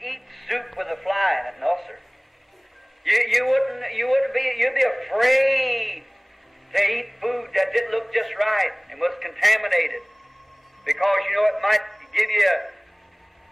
eat soup with a fly in it. No, sir. You, you wouldn't you wouldn't be you'd be afraid to eat food that didn't look just right and was contaminated because you know it might give you a,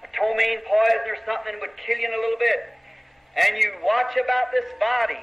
a ptomaine poison or something that would kill you in a little bit. And you watch about this body,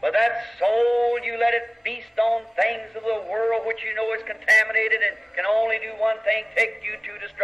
but that soul you let it feast on things of the world which you know is contaminated and can only do one thing: take you to destruction.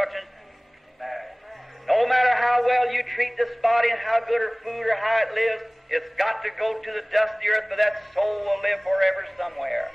How well you treat this body and how good her food or how it lives, it's got to go to the dust of the earth, but that soul will live forever somewhere.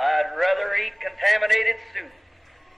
I'd rather eat contaminated soup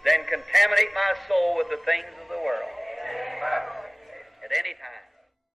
than contaminate my soul with the things of the world.